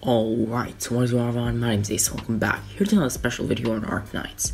Alright, so what is going on? My name is Ace, welcome back. Here to another special video on Arknights.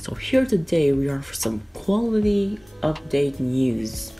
So here today we are for some quality update news.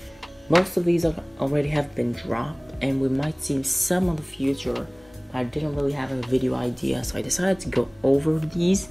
Most of these already have been dropped and we might see some in the future. I didn't really have a video idea so I decided to go over these.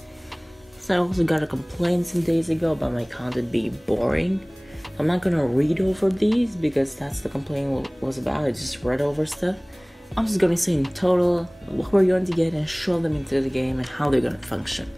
So I also got a complaint some days ago about my content being boring. I'm not gonna read over these because that's the complaint was about. I just read over stuff. I'm just gonna say in total what we're going to get and show them into the game and how they're gonna function.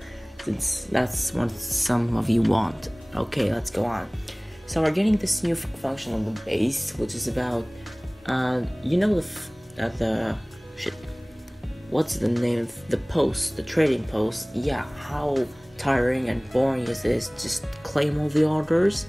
Since that's what some of you want. Okay, let's go on. So we're getting this new function on the base, which is about, uh, you know the, uh, the, shit, what's the name of the post, the trading post? Yeah, how tiring and boring is this? Just claim all the orders?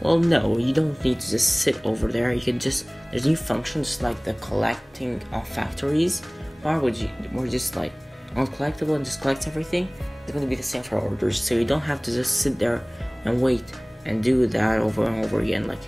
Well, no, you don't need to just sit over there. You can just there's new functions like the collecting of factories. Or would you we're just like on collectible and just collect everything? It's going to be the same for orders, so you don't have to just sit there and wait and do that over and over again, like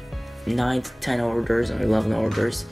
nine to ten orders or eleven orders.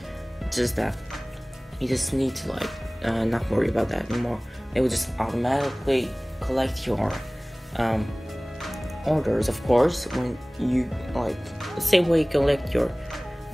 Just that you just need to like uh, not worry about that anymore. It will just automatically collect your um, orders, of course, when you like the same way you collect your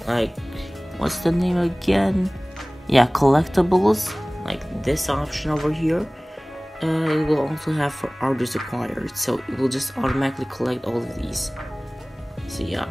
like what's the name again? Yeah, collectibles like this option over here. Uh, it will also have for orders acquired, so it will just automatically collect all of these. So yeah,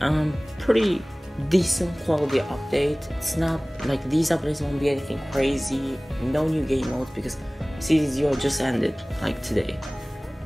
um, pretty decent quality update. It's not like these updates won't be anything crazy. No new game modes because Season Zero just ended like today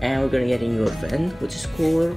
and we're gonna get a new event which is cooler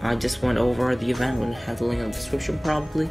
I just went over the event when have the link in the description probably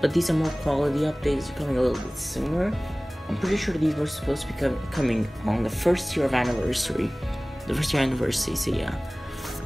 but these are more quality updates. Coming a little bit sooner. I'm pretty sure these were supposed to be com coming on the first year of anniversary. The first year anniversary so yeah.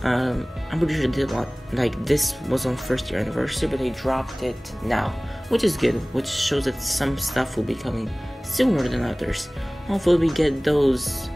Um, I'm pretty sure did what like this was on first year anniversary but they dropped it now which is good which shows that some stuff will be coming sooner than others. Hopefully we get those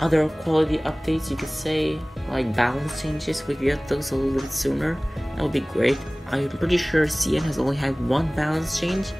other quality updates you could say like balance changes. We get those a little bit sooner. That would be great i'm pretty sure cn has only had one balance change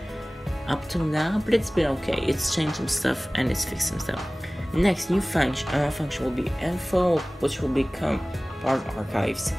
up till now but it's been okay. It's changed some stuff and it's fixed some stuff. Next new function uh, function will be info which will become part of archives.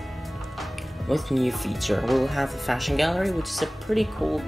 With new feature we'll have a fashion gallery which is a pretty cool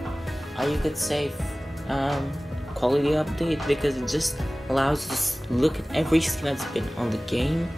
uh, you could say um, quality update because it just allows us to look at every skin that's been on the game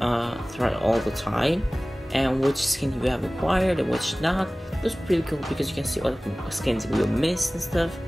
uh, throughout all the time and which skin you have acquired and which not. It's pretty cool because you can see what skins you missed and stuff.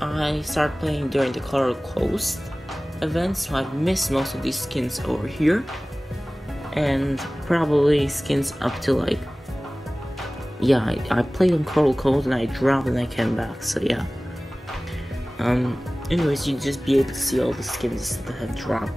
I started playing during the Coral Coast event, so I've missed most of these skins over here. And probably skins up to like yeah, I, I played on Coral Coast and I dropped and I came back, so yeah. Um, anyways, you just be able to see all the skins that have dropped.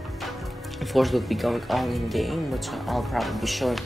Of course, we'll be going all in game, which I'll probably be showing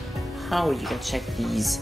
how you can check these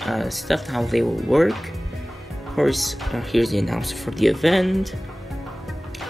uh, stuff, how they will work. Of course, uh, here's the announcement for the event.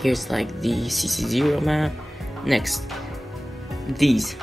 Here's like the CC0 map. Next, these.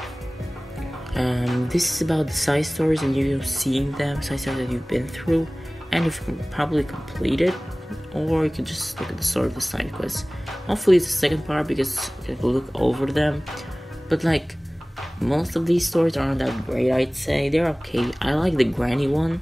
Um, this is about the side stories and you seeing them, side stories that you've been through, and you've probably completed or you can just look at the story of the side quests. Hopefully it's the second part because you can look over them. But like most of these stories aren't that great I'd say. They're okay. I like the granny one.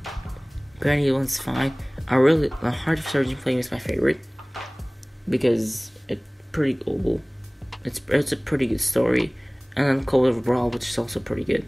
Granny one's fine. I really the Heart of Surging Flame is my favorite. Because it's pretty cool. It's it's a pretty good story. And then Code of Brawl, which is also pretty good.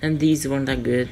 And these weren't that good.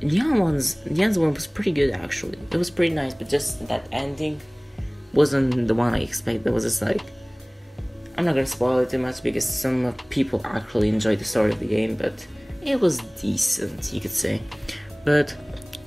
The other ones, the other one was pretty good actually. It was pretty nice, but just that ending wasn't the one I expected. It was just like I'm not gonna spoil it too much because some people actually enjoyed the story of the game, but it was decent, you could say. But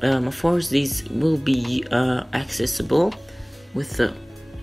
um, of course, these will be uh, accessible with the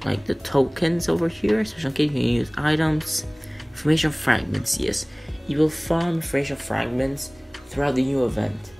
like the tokens over here. So you can use items, information fragments. Yes, you will farm information fragments throughout the new event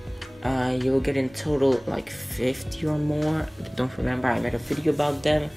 uh, you'll get in total like 50 or more don't remember i made a video about them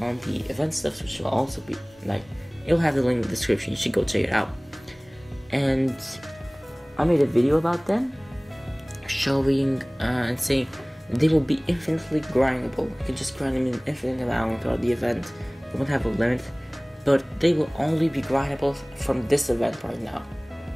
on the event stuff which will also be like it'll have the link in the description you should go check it out and i made a video about them showing uh, and saying they will be infinitely grindable you can just grind them in infinite amount throughout the event They won't have a limit but they will only be grindable from this event right now.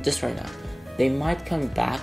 Just right now. They might come back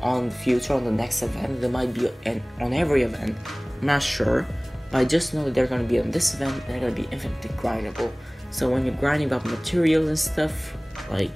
on the future on the next event. They might be in, on every event. I'm not sure. But I just know they're gonna be on this event they're gonna be infinitely grindable. So when you're grinding about materials and stuff, like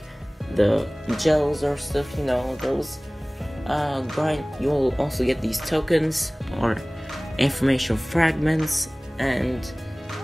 the gels or stuff, you know, those uh, grind you'll also get these tokens or information fragments and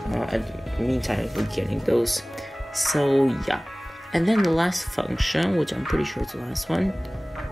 uh, at the meantime we're getting those. So yeah. And then the last function, which I'm pretty sure it's the last one.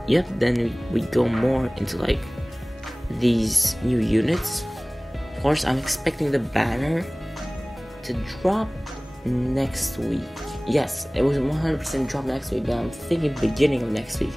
Yep, then we go more into like these new units of course, I'm expecting the banner to drop next week. Yes, it was 100% drop next week, but I'm thinking beginning of next week.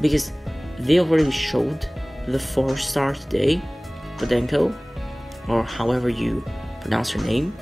Because they already showed the 4 star today, Podenco, or however you pronounce her name.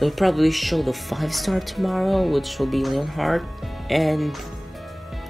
They'll probably show the 5 star tomorrow, which will be Leonhardt, and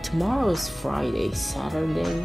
tomorrow is Friday, Saturday,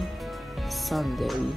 Sunday.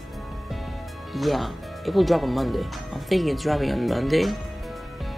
Yeah, it will drop on Monday. I'm thinking it's dropping on Monday.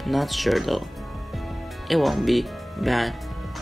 Not sure though. It won't be bad.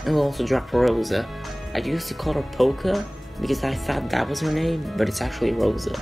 It will also drop Rosa. I used to call her Polka because I thought that was her name, but it's actually Rosa.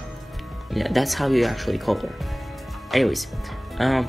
Yeah, that's how you actually call her. Anyways, um,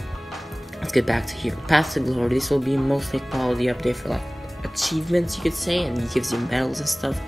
let's get back to here. Path to Glory. This will be mostly quality update for like achievements, you could say, and it gives you medals and stuff.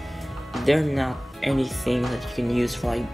They're not anything that you can use for like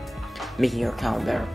making your account better.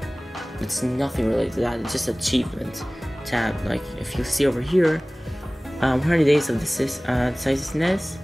It's nothing related to that. It's just achievement tab. Like if you see over here, um, 100 days of uh, decisiveness.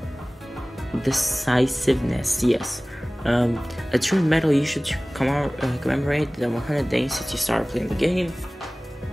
Decisiveness, yes. Um, a true medal you should uh, commemorate the 100 days since you started playing the game.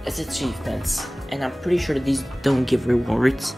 as achievements, and I'm pretty sure these don't give rewards.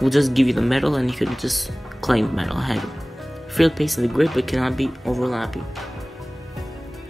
We'll just give you the medal, and you can just claim the medal. Hang Field pace of the grid, but cannot be overlapping.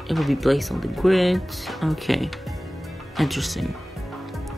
It will be placed on the grid. Okay. Interesting.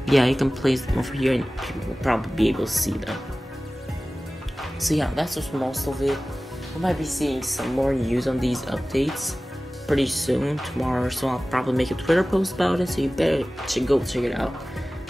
Yeah, you can place them over here and people will probably be able to see them. So yeah, that's just most of it. We might be seeing some more news on these updates pretty soon, tomorrow so. I'll probably make a Twitter post about it, so you better go check it out.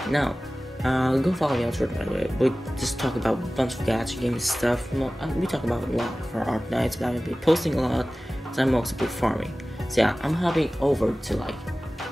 Now, uh, go follow me on Twitter, by the way. We just talk about a bunch of gacha games stuff. Uh, we talk about a lot for Arknights, but I'm be posting a lot, so I'm also farming. So yeah, I'm hopping over to like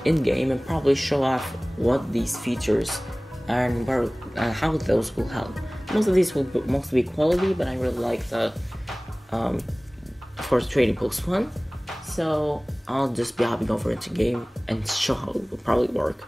in-game and probably show off what these features and where uh, how those will help. Most of these will mostly be quality, but I really like the um, of course trading post one. So I'll just be hopping over into game and show how it will probably work.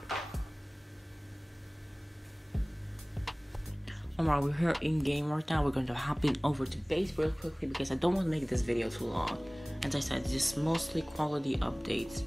Alright, we're here in game right now. We're going to hop in over to base real quickly because I don't want to make this video too long as I said, just mostly quality updates.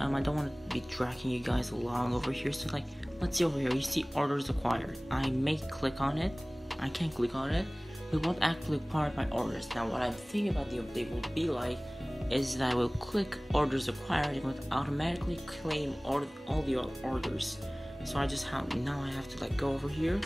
Um, I don't want to be dragging you guys along over here. So like, let's see over here. You see orders acquired. I may click on it. I can't click on it. It won't actually acquire my orders. Now, what I'm thinking about the update will be like is that I will click orders acquired and will automatically claim all, all the orders. So I just have now I have to like go over here,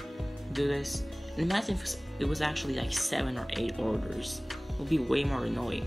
do this. Imagine if it was actually like seven or eight orders. It would be way more annoying.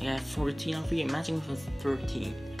I have 14 over here. Imagine if it was 13.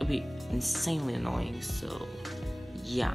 It'd be insanely annoying. So, yeah.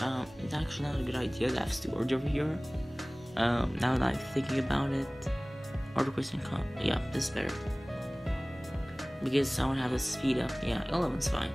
Um, it's actually not a good idea to have storage over here. Um, now that I'm thinking about it, order question con. Yeah, this is better. Because I want to have a speed up. Yeah, 11's fine.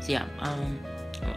So yeah, um,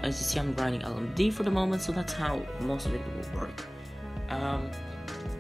as you see, I'm grinding LMD for the moment, so that's how most of it will work. Um,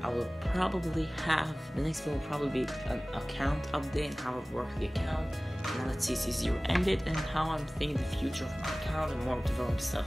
I will probably have the next video will probably be an account update and how it works the account now that CC0 ended and how I'm thinking the future of my account and more development stuff.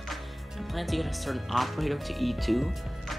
I'm planning to get a certain operator to E2,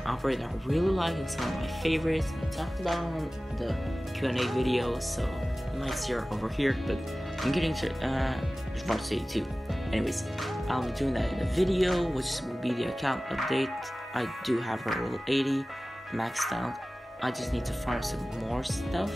operator I really like and some of my favorites. I talked about on the Q&A video, so you might see her over here, but I'm getting to uh, Smart City 2. Anyways, I'll be doing that in a video, which will be the account update. I do have her level 80 maxed out. I just need to farm some more stuff.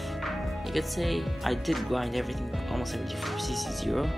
You could say I did grind everything almost everything for CC0.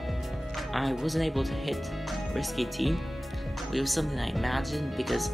I wasn't able to hit Risk 18, which was something I imagined because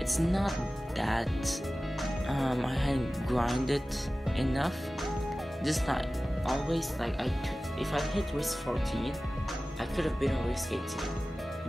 it's not that um, I hadn't grinded enough. Just not always like I could, if I hit Risk 14, I could have been on Risk 18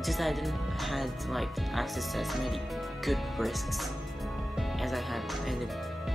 just I didn't had like access to as many good risks as I had and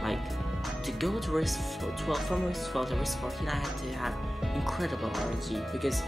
like to go to risk 12 from risk 12 to risk 14 I had to have incredible RNG because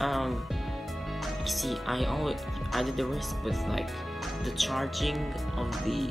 um see I always I did the risk with like the charging of the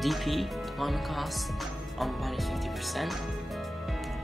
DP deployment cost on minus 50%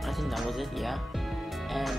I think that was it yeah. And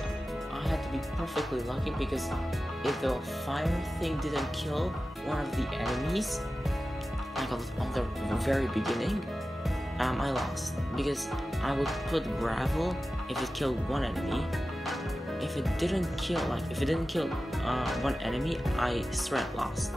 I had to be perfectly lucky because if the fire thing didn't kill one of the enemies, on the very beginning, um, I lost because I would put gravel if it killed one enemy. If it didn't kill, like if it didn't kill uh, one enemy, I straight lost.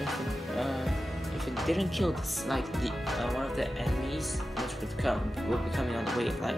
If it, uh, if it didn't kill this, like the uh, one of the enemies, which would come would be coming on the way of like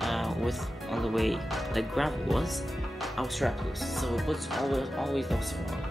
uh, with on the way like gravel was, I was straight strapless, so it was always always those wrong.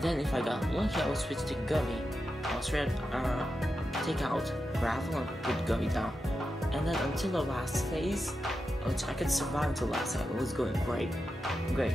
Then if I got lucky, I would switch to gummy. I would straight uh, take out gravel and put gummy down, and then until the last phase, which I could survive until last phase, it was going great, great.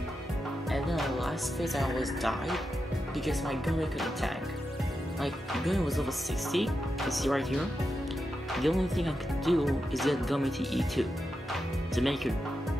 And then the last phase, I always died because my gummy couldn't tank. Like gummy was level 60, you see right here. The only thing I could do is get gummy to E2 to make it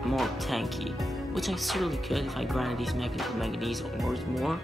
more tanky, which I certainly could if I grinded these manganese ores more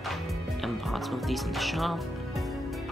and bought some of these in the shop.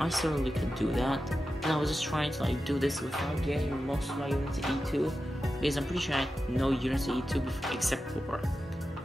I certainly could do that, and I was just trying to like do this without getting most of my units to E2, because I'm pretty sure I had no units to E2 before, except for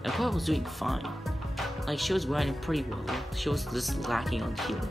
and Aqua was doing fine. Like she was grinding pretty well, she was just lacking on healing.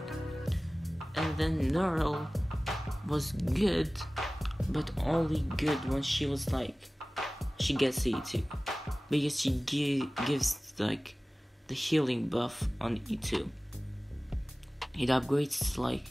And then Nearl was good, but only good when she was like she gets E2 because she gi- gives like the healing buff on E2. It upgrades like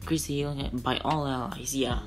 increase healing by all allies. Yeah,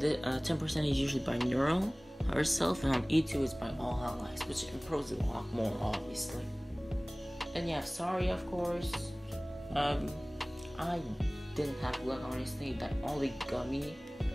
the uh, 10% is usually by Nearl herself, and on E2 is by all allies, which improves it a lot more obviously. And yeah, sorry of course. Um, I didn't have luck honestly. That only gummy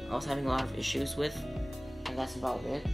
I was having a lot of issues with, and that's about it.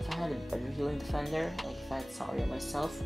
If I had a better healing defender, like if I had Saria myself,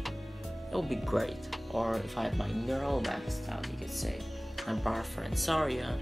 it would be great. Or if I had my Nearl maxed out, you could say. My Barfra Sorry, Saria,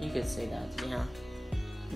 you could say that, yeah.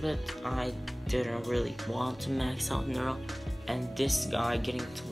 But I didn't really want to max out Nearl, and this guy getting to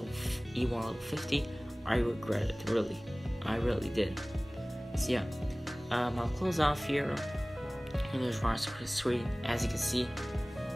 E1 level 50, I regret it, really. I really did. So yeah, um, I'll close off here. And there's Mars screen, as you can see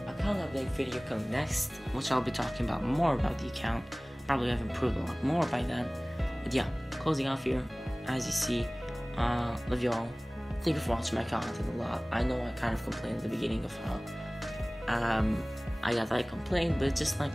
account update video coming next, which I'll be talking about more about the account. Probably have improved a lot more by then. But yeah, closing off here, as you see, uh, love y'all. Thank you for watching my content a lot. I know I kind of complained at the beginning of how um, I got that complaint, but just like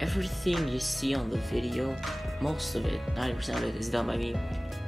everything you see on the video, most of it, 90% of it, is done by me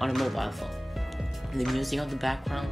on a mobile phone. The music on the background,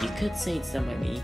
you could say it's done by me,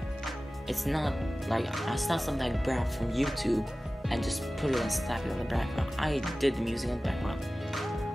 it's not like it's not something I grabbed from YouTube and just put it and slap it on the background. I did the music on the background,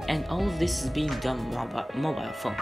and all of this is being done on mobile phone.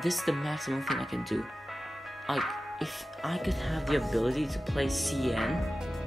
This is the maximum thing I can do. Like if I could have the ability to play CN,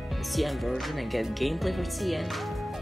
the CN version, and get gameplay for CN,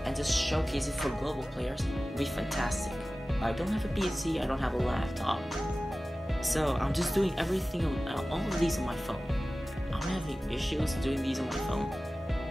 and just showcase it for global players, would be fantastic. I don't have a PC, I don't have a laptop, so I'm just doing everything, uh, all of these on my phone. I'm having issues doing these on my phone,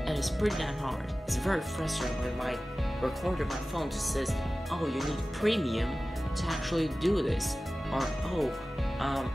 and it's pretty damn hard. It's very frustrating when my recorder, my phone just says, "Oh, you need premium to actually do this," or "Oh, um,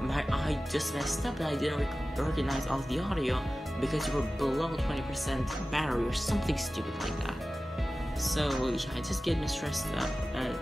my I just messed up and I didn't rec- recognize all the audio because you were below 20% battery or something stupid like that." So yeah, it just get me stressed up and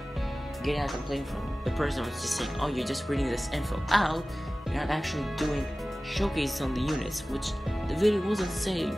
getting a complaint from the person was just saying, "Oh, you're just reading this info out. You're not actually doing." showcase on the units, which the video wasn't saying,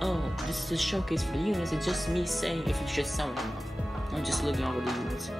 oh, this is a showcase for the units, it's just me saying if just sound or not. I'm just looking over the units.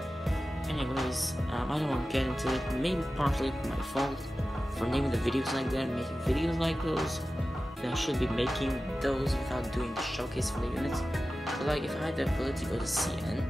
Anyways, um, I don't want to get into it, maybe partly my fault for naming the videos like that and making videos like those. I should be making those without doing the showcase for the units. But like, if I had the ability to go to CN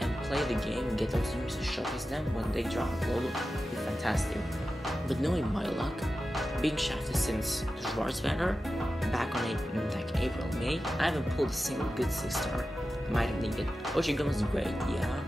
and play the game and get those units to showcase them when they drop global, it'd be fantastic. But knowing my luck, being shafted since Schwarzwälder back on like April, May. I haven't pulled a single good six star. Might have needed. Hoshiguma's great, yeah.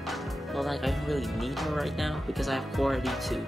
But like, I really need her right now because I have Cora D2.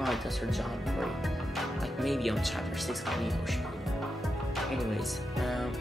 And does her job great. Like, maybe on chapter 6 on Neo Shippuden. Anyways, um,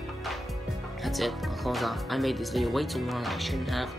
that's it. I'll close off. I made this video way too long. I shouldn't have.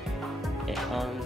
It, um,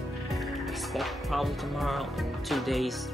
expect probably tomorrow in two days.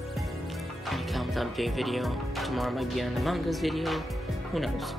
A count update video. Tomorrow might be an Among Us video. Who knows?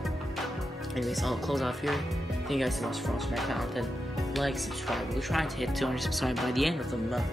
Anyways, I'll close off here. Thank you guys so much for watching my content. Like, subscribe. We're trying to hit 200 subscribers by the end of the month.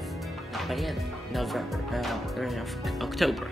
Not By the end of November, uh, or October.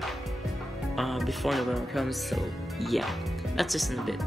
Uh, before November comes, so yeah. That's just in a bit.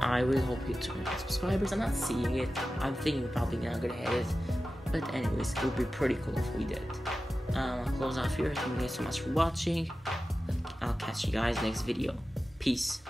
I really hope you 200 subscribers. I'm not seeing it. I'm thinking probably not gonna hit it. But anyways, it would be pretty cool if we did. Um, I'll close off here. Thank you guys so much for watching. I'll catch you guys next video. Peace.